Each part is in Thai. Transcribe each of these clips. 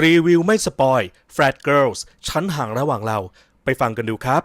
รีวิวไม่สปอย Flat Girls ชั้นห่างระหว่างเรา ไปฟังกันดูครับ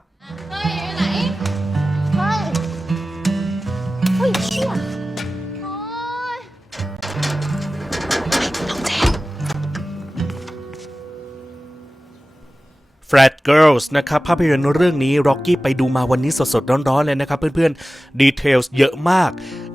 Flat Girls นะครับภาพยนตร์เรื่องนี้ Rocky ไปดูมาวันนี้สดๆ ร้อนๆ เลยนะครับเพื่อนๆ ดีเทลส์เยอะมาก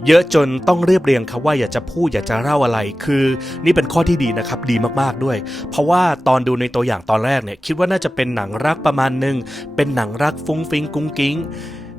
เยอะจนต้องเรียบเรียงครับว่าอยากจะพูดอยากจะเล่าอะไร คือนี่เป็นข้อที่ดีนะครับ ดีมากๆด้วย เพราะว่าตอนดูในตัวอย่างตอนแรกเนี่ย คิดว่าน่าจะเป็นหนังรักประมาณหนึ่งเป็นหนังรักฟุ้งฟิงกุ้งกิ้ง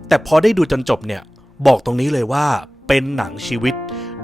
แต่พอได้ดูจนจบเนี่ยบอกตรงนี้เลยว่าเป็นหนังชีวิต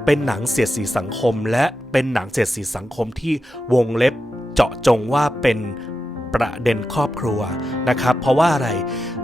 เป็นหนังเสียดสีสังคม และเป็นหนังเสียดสีสังคมที่วงเล็บเจาะจงว่าเป็น ประเด็นครอบครัวนะครับ เพราะว่าอะไร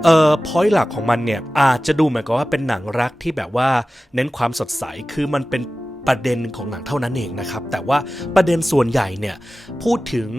เอ่อพอยหลักของมันเนี่ยอาจจะดูเหมือนกับว่าเป็นหนังรักที่แบบว่าเน้นความสดใส คือมันเป็นประเด็นของหนังเท่านั้นเองนะครับ แต่ว่าประเด็นส่วนใหญ่เนี่ยพูดถึง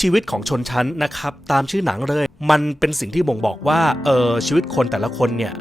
ชีวิตของชนชั้นนะครับ ตามชื่อหนังเลย มันเป็นสิ่งที่บ่งบอกว่าเออชีวิตคนแต่ละคนเนี่ย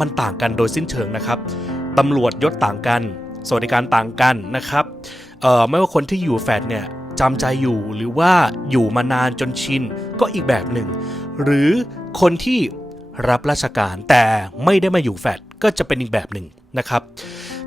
มันต่างกันโดยสิ้นเชิงนะครับตำรวจยศต่างกัน สวัสดิการต่างกันนะครับเอ่อไม่ว่าคนที่อยู่แฟดเนี่ย จำใจอยู่ หรือว่าอยู่มานานจนชินก็อีกแบบหนึ่ง หรือคนที่รับราชการแต่ไม่ได้มาอยู่แฟดก็จะเป็นอีกแบบหนึ่งนะครับ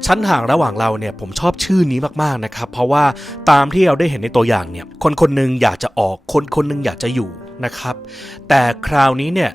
ชั้นห่างระหว่างเราเนี่ยผมชอบชื่อนี้มากๆนะครับ เพราะว่าตามที่เราได้เห็นในตัวอย่างเนี่ยคนคนหนึงอยากจะออกคนคนหนึงอยากจะอยู่นะครับ แต่คราวนี้เนี่ย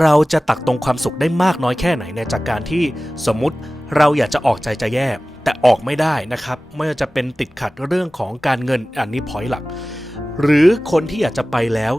เราจะตักตรงความสุขได้มากน้อยแค่ไหนเนี่ยจากการที่สมมติ เราอยากจะออกใจจะแย่ แต่ออกไม่ได้นะครับไม่ว่าจะเป็นติดขัดเรื่องของการเงินอันนี้พอยหลัก หรือคนที่อยากจะไปแล้ว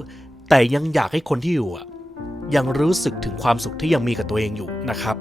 แต่ยังอยากให้คนที่อยู่อะยังรู้สึกถึงความสุขที่ยังมีกับตัวเองอยู่นะครับ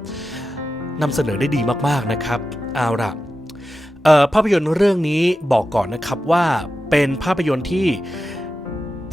นำเสนอได้ดีมากๆนะครับเอาละภาพยนตร์เรื่องนี้บอกก่อนนะครับว่าเป็นภาพยนตร์ที่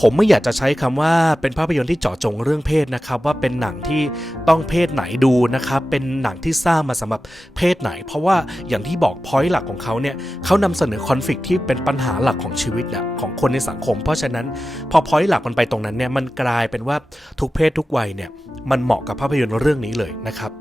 ผมไม่อยากจะใช้คำว่าเป็นภาพยนตร์ที่เจาะจงเรื่องเพศนะครับ ว่าเป็นหนังที่ต้องเพศไหนดูนะครับ เป็นหนังที่สร้างมาสำหรับเพศไหน เพราะว่าอย่างที่บอกพอยต์หลักของเขาเนี่ยเขานำเสนอคอนฟ lict ที่เป็นปัญหาหลักของชีวิตเนี่ยของคนในสังคม เพราะฉะนั้นพอพอยต์หลักมันไปตรงนั้นเนี่ยมันกลายเป็นว่าทุกเพศทุกวัยเนี่ยมันเหมาะกับภาพยนตร์เรื่องนี้เลยนะครับ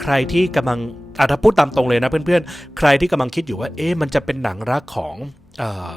ใครที่กำลังอาถ้าพูดตามตรงเลยนะเพื่อนๆ ใครที่กำลังคิดอยู่ว่า เอ๊ะมันจะเป็นหนังรักของออ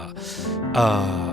ออ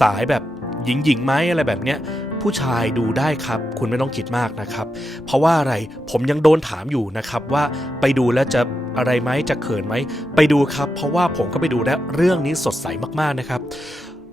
สายแบบ หญิงหญิงไหมอะไรแบบเนี้ยผู้ชายดูได้ครับ คุณไม่ต้องคิดมากนะครับ เพราะว่าอะไรผมยังโดนถามอยู่นะครับว่าไปดูแล้วจะอะไรไหมจะเขินไหมไปดูครับ เพราะว่าผมก็ไปดูแล้วเรื่องนี้สดใสมากๆนะครับ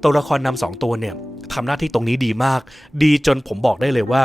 ตัวละครนำสองตัวเนี่ยทำหน้าที่ตรงนี้ดีมาก ดีจนผมบอกได้เลยว่า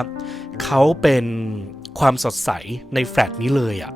เขาเป็นความสดใสในแฟลตนี้เลยอะ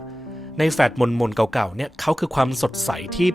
ในแฟดมนมนๆเก่าๆเนี่ยเขาคือความสดใสที่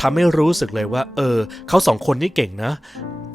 ทำให้รู้สึกเลยว่า เออเขาสองคนนี่เก่งนะ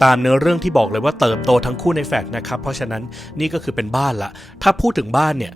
ตามเนื้อเรื่องที่บอกเลยว่าเติบโตทั้งคู่ในแฟดนะครับ เพราะฉะนั้นนี่ก็คือเป็นบ้านละ ถ้าพูดถึงบ้านเนี่ย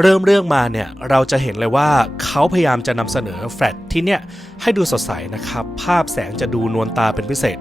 เริ่มเรื่องมาเนี่ยเราจะเห็นเลยว่าเขาพยายามจะนำเสนอแฟลตที่เนี่ยให้ดูสดใสนะครับ ภาพแสงจะดูนวลตาเป็นพิเศษ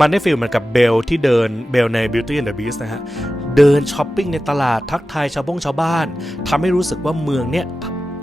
มันได้ฟีลเหมือนกับเบลที่เดินเบลใน Beauty and the Beast นะฮะ เดินช้อปปิ้งในตลาดทักทายชาวบงชาวบ้านทำให้รู้สึกว่าเมืองเนี่ย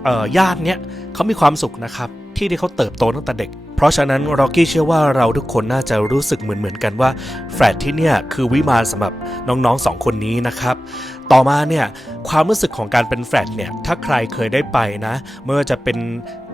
เอ่อย่านเนี้ยเขามีความสุขนะครับ ที่ที่เขาเติบโตตั้งแต่เด็ก ราะฉะนั้นร็อกกี้เชื่อว่าเราทุกคนน่าจะรู้สึกเหมือนเหมือนๆกันว่าแฟลตที่เนี่ยคือวิมานสำหรับน้องๆสองคนนี้นะครับ ต่อมาเนี่ยความรู้สึกของการเป็นแฟลตเนี่ยถ้าใครเคยได้ไปนะไม่ว่าจะเป็น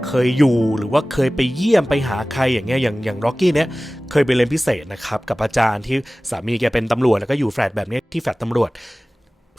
เคยอยู่หรือว่าเคยไปเยี่ยมไปหาใครอย่างเงี้ยอย่างอย่างร็อกกี้เนี่ยเคยไปเรียนพิเศษนะครับกับอาจารย์ที่สามีแกเป็นตำรวจแล้วก็อยู่แฟลตแบบเนี้ยที่แฟลตตำรวจ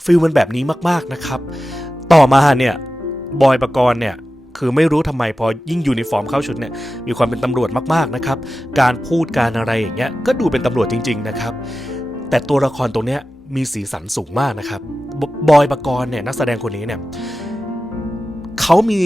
ฟีลมันแบบนี้มากๆนะครับ ต่อมาเนี่ยบอยประกรณ์เนี่ย คือไม่รู้ทำไมพอยิ่งยูนิฟอร์มเข้าชุดเนี่ยมีความเป็นตำรวจมากๆนะครับ การพูดการอะไรอย่างเงี้ยก็ดูเป็นตำรวจจริง ๆ นะครับ แต่ตัวละครตัวเนี้ยมีสีสันสูงมากนะครับบบอยปรกรณ์เนี่ยนักแสดงคนนี้เนี่ย เขามี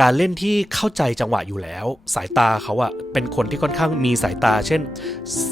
การเล่นที่เข้าใจจังหวะอยู่แล้ว สายตาเขาอะเป็นคนที่ค่อนข้างมีสายตา เช่น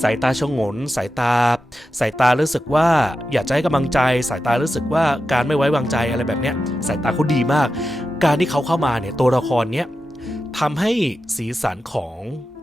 สายตาชงน สายตา สายตารู้สึกว่าอยากจะให้กำลังใจ สายตารู้สึกว่าการไม่ไว้วางใจอะไรแบบเนี้ย สายตาเขาดีมาก การที่เขาเข้ามาเนี่ยตัวละครเนี้ยทำให้สีสันของ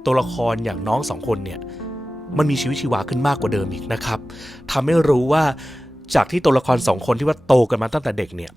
ตัวละครอย่างน้องสองคนเนี่ยมันมีชีวิตชีวาขึ้นมากกว่าเดิมอีกนะครับทำให้รู้ว่าจากที่ตัวละครสองคนที่ว่าโตกันมาตั้งแต่เด็กเนี่ย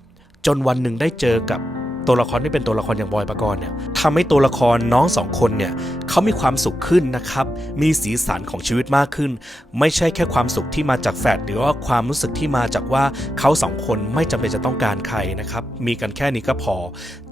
จนวันหนึ่งได้เจอกับ ตัวละครที่เป็นตัวละครอย่างบอยปกรณ์เนี่ยทำให้ตัวละครน้องสองคนเนี่ยเขามีความสุขขึ้นนะครับ มีสีสันของชีวิตมากขึ้น ไม่ใช่แค่ความสุขที่มาจากแฟดหรือว่าความรู้สึกที่มาจากว่าเขาสองคนไม่จำเป็นจะต้องการใครนะครับ มีกันแค่นี้ก็พอ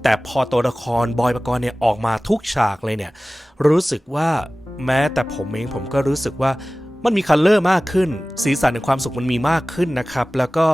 แต่พอตัวละครบอยปกรณ์เนี่ยออกมาทุกฉากเลยเนี่ยรู้สึกว่าแม้แต่ผมเองผมก็รู้สึกว่ามันมีคัลเลอร์มากขึ้น สีสันในความสุขมันมีมากขึ้นนะครับ แล้วก็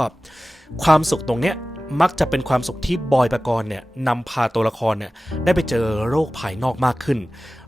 ความสุขตรงเนี้ย มักจะเป็นความสุขที่บอยปกรณ์เนี่ยนำพาตัวละครเนี่ยได้ไปเจอโลกภายนอกมากขึ้น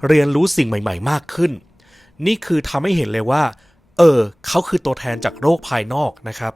เรียนรู้สิ่งใหม่ ๆ มากขึ้น นี่คือทำให้เห็นเลยว่า เออเขาคือตัวแทนจากโลกภายนอกนะครับ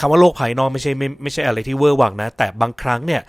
คำว่าโลกภายนอกไม่ใช่ไม่ไม่ใช่อะไรที่เวอร์วังนะ แต่บางครั้งเนี่ย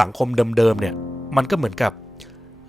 สังคมเดิมๆเนี่ยมันก็เหมือนกับ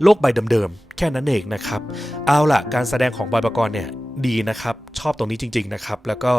โลกใบเดิมๆแค่นั้นเองนะครับ เอาล่ะการแสดงของบอยปกรณ์เนี่ยดีนะครับ ชอบตรงนี้จริง ๆนะครับ แล้วก็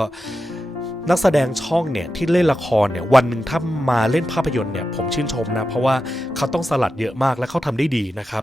นักแสดงช่องเนี่ยที่เล่นละครเนี่ยวันหนึ่งถ้ามาเล่นภาพยนตร์เนี่ยผมชื่นชมนะเพราะว่าเขาต้องสลัดเยอะมากและเขาทำได้ดีนะครับ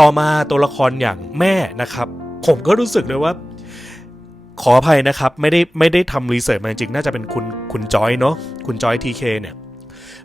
ต่อมาตัวละครอย่างแม่นะครับ ผมก็รู้สึกเลยว่า ขออภัยนะครับ ไม่ได้ไม่ได้ทำรีเสิร์ชมาจริงๆน่าจะเป็นคุณคุณจอยเนาะคุณจอยทีเคเนี่ย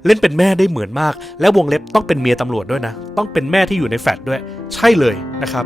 เล่นเป็นแม่ได้เหมือนมาก แล้วงเล็บต้องเป็นเมียตำรวจด้วยนะ ต้องเป็นแม่ที่อยู่ในแฟลตด้วย ใช่เลยนะครับ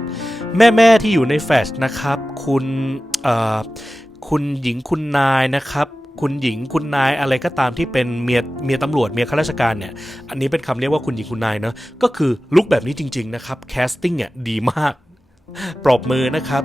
แม่แม่ที่อยู่ในแฟลตนะครับ คุณ คุณหญิงคุณนายนะครับ คุณหญิงคุณนายอะไรก็ตามที่เป็นเมียเมียตำรวจเมียข้าราชการเนี่ย อันนี้เป็นคำเรียกว่าคุณหญิงคุณนายเนาะก็คือลุคแบบนี้จริง ๆ นะครับแคสติ้งเนี่ยดีมากปรบมือนะครับ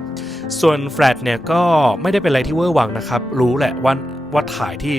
ส่วนแฟลตเนี่ยก็ไม่ได้เป็นอะไรที่เวอร์วังนะครับ รู้แหละว่าว่าถ่ายที่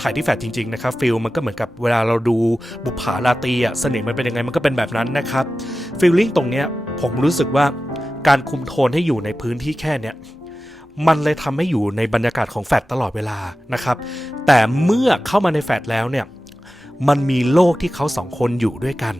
ถ่ายที่แฟลตจริง ๆ นะครับฟิลมันก็เหมือนกับเวลาเราดูบุปผาราตีอะเสน่ห์มันเป็นยังไงมันก็เป็นแบบนั้นนะครับฟิลลิ่งตรงเนี้ยผมรู้สึกว่าการคุมโทนให้อยู่ในพื้นที่แค่เนี้ย มันเลยทำให้อยู่ในบรรยากาศของแฟลตลอดเวลานะครับ แต่เมื่อเข้ามาในแฟลตแล้วเนี่ยมันมีโลกที่เขาสองคนอยู่ด้วยกัน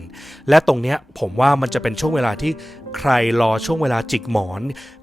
และตรงเนี้ยผมว่ามันจะเป็นช่วงเวลาที่ใครรอช่วงเวลาจิกหมอน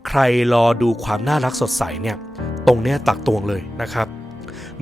ใครรอดูความน่ารักสดใสเนี่ย ตรงเนี้ยตักตวงเลยนะครับ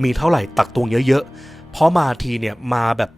มีเท่าไหร่ตักตวงเยอะๆ เพราะมาทีเนี่ยมาแบบ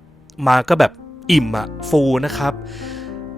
มาก็แบบอิ่มอะฟูนะครับ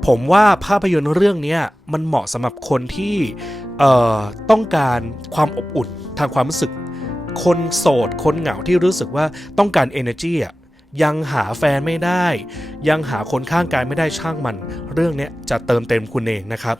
ผมว่าภาพยนตร์เรื่องนี้มันเหมาะสำหรับคนที่ ต้องการความอบอุ่นทางความรู้สึก คนโสด คนเหงาที่รู้สึกว่าต้องการ energy อะยังหาแฟนไม่ได้ ยังหาคนข้างกายไม่ได้ช่างมัน เรื่องเนี้ยจะเติมเต็มคุณเองนะครับ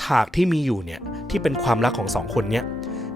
ฉากที่มีอยู่เนี่ยที่เป็นความรักของสองคนเนี้ย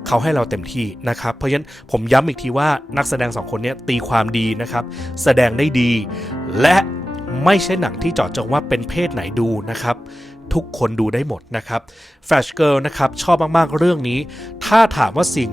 เขาให้เราเต็มที่นะครับ เพราะฉะนั้นผมย้ำอีกทีว่านักแสดงสองคนเนี้ยตีความดีนะครับ แสดงได้ดี และไม่ใช่หนังที่เจาะจงว่าเป็นเพศไหนดูนะครับ ทุกคนดูได้หมดนะครับแฟชเกิลนะครับชอบมากๆเรื่องนี้ ถ้าถามว่าสิ่ง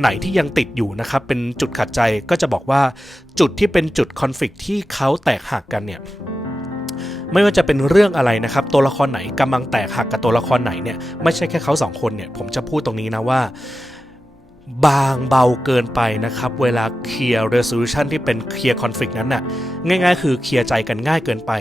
ไหนที่ยังติดอยู่นะครับ เป็นจุดขัดใจก็จะบอกว่าจุดที่เป็นจุดคอนฟ lict ที่เขาแตกหักกันเนี่ยไม่ว่าจะเป็นเรื่องอะไรนะครับ ตัวละครไหนกำลังแตกหักกับตัวละครไหนเนี่ยไม่ใช่แค่เขาสองคนเนี่ยผมจะพูดตรงนี้นะว่า บางเบาเกินไปนะครับ เวลาเคลียร์ resolution ที่เป็นเคลียร์คอนฟ lict นั้นน่ะ ง่ายๆ คือเคลียร์ใจกันง่ายเกินไป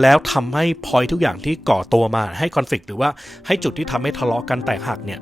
แล้วทำให้พอยทุกอย่างที่ก่อตัวมาให้คอนฟ lict หรือว่าให้จุดที่ทำให้ทะเลาะกันแตกหักเนี่ย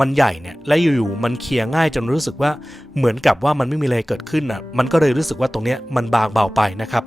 มันใหญ่เนี่ยและอยู่ๆมันเคลียร์ง่ายจนรู้สึกว่าเหมือนกับว่ามันไม่มีอะไรเกิดขึ้นอะมันก็เลยรู้สึกว่าตรงเนี้ยมันบางเบาไปนะครับ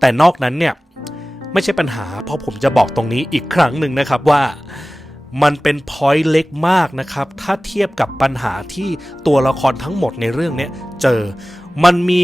แต่นอกนั้นเนี่ยไม่ใช่ปัญหาเพราะผมจะบอกตรงนี้อีกครั้งหนึ่งนะครับว่า มันเป็นพอยต์เล็กมากนะครับ ถ้าเทียบกับปัญหาที่ตัวละครทั้งหมดในเรื่องนี้เจอ มันมี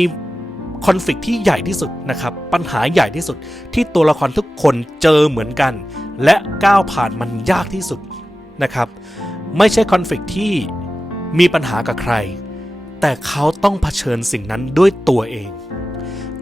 คอนฟ lict ที่ใหญ่ที่สุดนะครับ ปัญหาใหญ่ที่สุดที่ตัวละครทุกคนเจอเหมือนกัน และก้าวผ่านมันยากที่สุดนะครับ ไม่ใช่คอนฟ lict ที่มีปัญหากับใคร แต่เขาต้องเผชิญสิ่งนั้นด้วยตัวเอง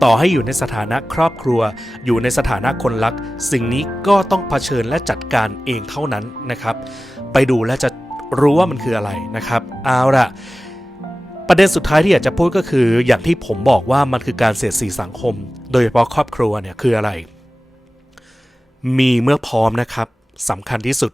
ต่อให้อยู่ในสถานะครอบครัว อยู่ในสถานะคนรัก สิ่งนี้ก็ต้องเผชิญและจัดการเองเท่านั้นนะครับ ไปดูและจะรู้ว่ามันคืออะไรนะครับ เอาละประเด็นสุดท้ายที่อยากจะพูดก็คืออย่างที่ผมบอกว่ามันคือการเสียดสีสังคม โดยเฉพาะครอบครัวเนี่ยคืออะไร มีเมื่อพร้อมนะครับสำคัญที่สุด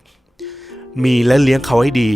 มีและเลี้ยงเขาให้ดี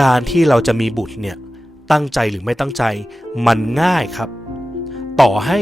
การที่เราจะมีบุตรเนี่ยตั้งใจหรือไม่ตั้งใจมันง่ายครับ ต่อให้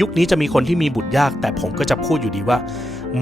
ยุคนี้จะมีคนที่มีบุตรยาก แต่ผมก็จะพูดอยู่ดีว่า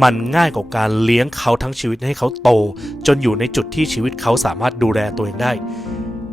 มันง่ายกว่าการเลี้ยงเขาทั้งชีวิตให้เขาโต จนอยู่ในจุดที่ชีวิตเขาสามารถดูแลตัวเองได้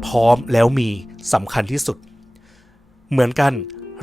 พร้อมแล้วมีสำคัญที่สุด เหมือนกัน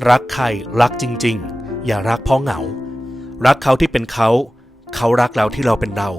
รักใครรักจริง ๆ อย่ารักเพราะเหงา รักเขาที่เป็นเขา เขารักเราที่เราเป็นเรา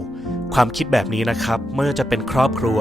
ความคิดแบบนี้นะครับ เมื่อจะเป็นครอบครัว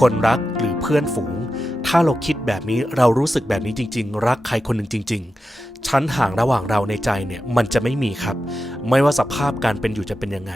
คนรักหรือเพื่อนฝูง ถ้าเราคิด แบบนี้เรารู้สึกแบบนี้จริง ๆ รักใครคนหนึ่งจริง ๆ ชั้นห่างระหว่างเราในใจเนี่ยมันจะไม่มีครับ ไม่ว่าสภาพการเป็นอยู่จะเป็นยังไง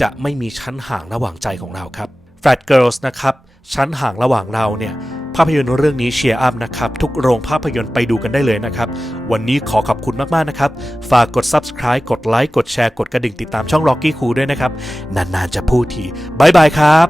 จะไม่มีชั้นห่างระหว่างใจของเราครับ Flat Girls นะครับชั้นห่างระหว่างเราเนี่ยภาพยนตร์เรื่องนี้เชียร์อัพนะครับ ทุกโรงภาพยนตร์ไปดูกันได้เลยนะครับ วันนี้ขอขอบคุณมาก ๆ นะครับ ฝากกด subscribe กดไลค์กดแชร์กดกระดิ่งติดตามช่อง Rocky Cool ด้วยนะครับ นาน ๆ จะพูดทีบายบายครับ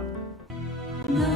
My